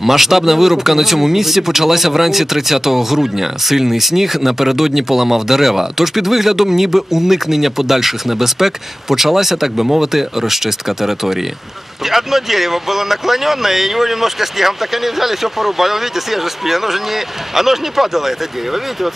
Масштабна вирубка на цьому місці почалася вранці 30 грудня. Сильний сніг напередодні поламав дерева. Тож під виглядом ніби уникнення подальших небезпек почалася, так би мовити, розчистка території. Одно дерево было наклоненное, и его немножко снегом, так они взяли, все порубали. Вот видите, свежий спиль, оно же не, оно же не падало, это дерево. Видите, вот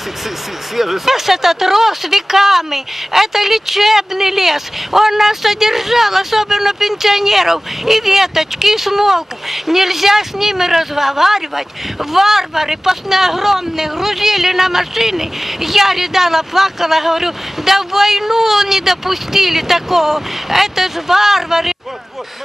свежий Лес этот рос веками. Это лечебный лес. Он нас содержал, особенно пенсионеров. И веточки, и смолку. Нельзя с ними разговаривать. Варвары после огромные грузили на машины. Я рыдала, плакала, говорю, да войну не допустили такого. Это ж варвары.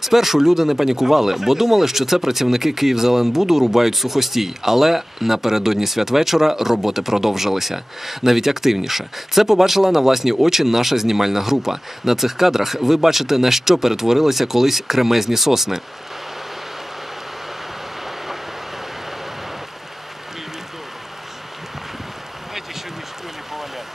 Спершу люди не панікували, бо думали, що це працівники Київзеленбуду рубають сухостій. Але напередодні святвечора роботи продовжилися навіть активніше. Це побачила на власні очі наша знімальна група. На цих кадрах ви бачите на що перетворилися колись кремезні сосни.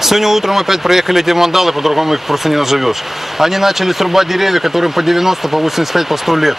Сегодня утром опять проехали эти вандалы, по-другому их просто не назовешь. Они начали срубать деревья, которым по 90, по 85, по 100 лет.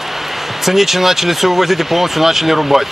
Циничи начали все вывозить и полностью начали рубать.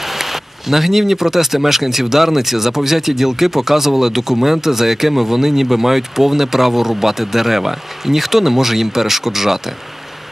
На гнівні протести мешканців Дарниці заповзяті ділки показували документи, за якими вони ніби мають повне право рубати дерева, і ніхто не може їм перешкоджати.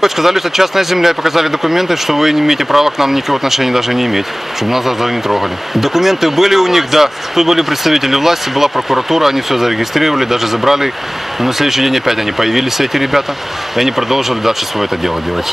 Сказали, что частная земля, и показали документы, что вы не имеете права к нам никакого отношения даже не иметь, чтобы нас даже не трогали. Документы были у них, да. Тут были представители власти, была прокуратура, они все зарегистрировали, даже забрали. Но на следующий день опять они появились, эти ребята, и они продолжили дальше свое это дело делать.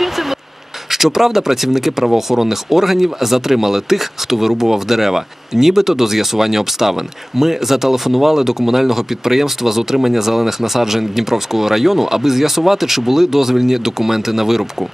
Щоправда, працівники правоохоронних органів затримали тих, хто вирубував дерева, нібито до з'ясування обставин. Ми зателефонували до комунального підприємства з утримання зелених насаджень Дніпровського району, аби з'ясувати, чи були дозвільні документи на вирубку.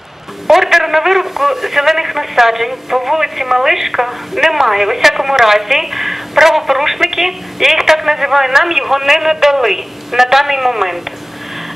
Ордеру на вирубку зелених насаджень по вулиці Малишка немає. У всякому разі, правопорушники, я їх так називаю, нам його не надали на даний момент.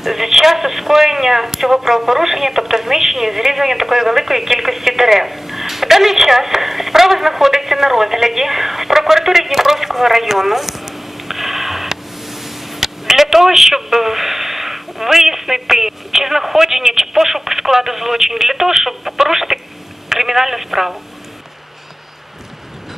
З часу скоєння цього правопорушення, тобто знищення і зрізання такої великої кількості дерев. В даний час справа знаходиться на розгляді в прокуратурі Дніпровського району для того, щоб вияснити чи знаходження, чи пошук складу злочину, для того, щоб порушити кримінальну справу.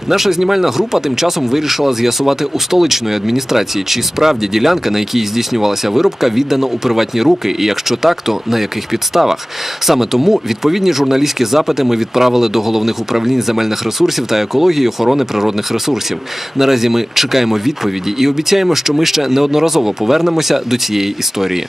Наша знімальна група тим часом вирішила з'ясувати у столичної адміністрації, чи справді ділянка, на якій здійснювалася вирубка, віддана у приватні руки, і якщо так, то на яких підставах. Саме тому відповідні журналістські запити ми відправили до головних управлінь земельних ресурсів та екології охорони природних ресурсів. Наразі ми чекаємо відповіді і обіцяємо, що ми ще неодноразово повернемося до цієї історії.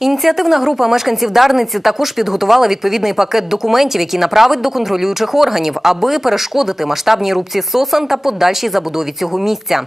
Ініціативна група мешканців Дарниці також підготувала відповідний пакет документів, які направить до контролюючих органів, аби перешкодити масштабній рубці сосен та подальшій забудові цього місця.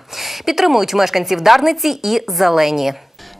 Підтримують мешканців Дарниці і зелені.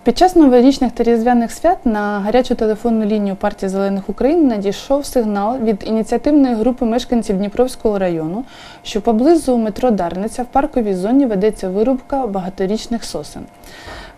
Під час новорічних та різдвяних свят на гарячу телефонну лінію партії Зелених України надійшов сигнал від ініціативної групи мешканців Дніпровського району, що поблизу метро Дарниця в парковій зоні ведеться вирубка багаторічних сосен.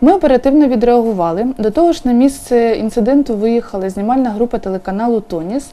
Ми оперативно відреагували. До того ж, на місце інциденту виїхала знімальна група телеканалу Тоніс.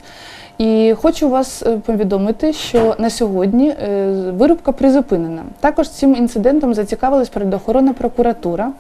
І хочу вас е, повідомити, що на сьогодні е, вирубка призупинена. Також цим інцидентом зацікавилась природоохоронна прокуратура.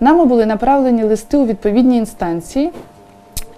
Нами були направлені листи у відповідні інстанції.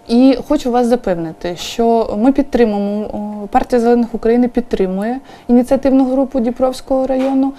І хочу вас запевнити, що ми підтримуємо, партія Зелених України підтримує ініціативну групу Дніпровського району.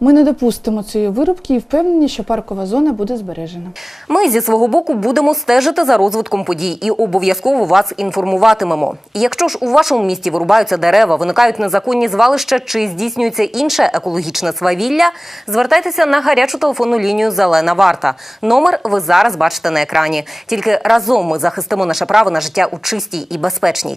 Ми не допустимо цієї вирубки і впевнені, що паркова зона буде збережена. Ми зі свого боку будемо стежити за розвитком подій і обов'язково вас інформуватимемо. Якщо ж у вашому місті вирубаються дерева, виникають незаконні звалища чи здійснюється інше екологічне свавілля, звертайтеся на гарячу телефонну лінію Зелена варта. Номер ви зараз бачите на екрані. Тільки разом ми захистимо наше право на життя у чистій і безпечній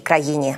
країні.